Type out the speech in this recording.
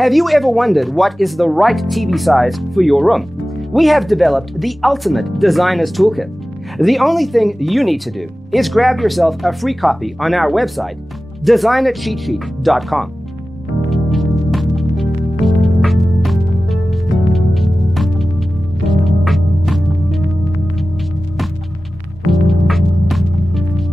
Have you ever wondered what is the right TV size for your room? We have developed the ultimate designer's toolkit. The only thing you need to do is grab yourself a free copy on our website, designercheatsheet.com.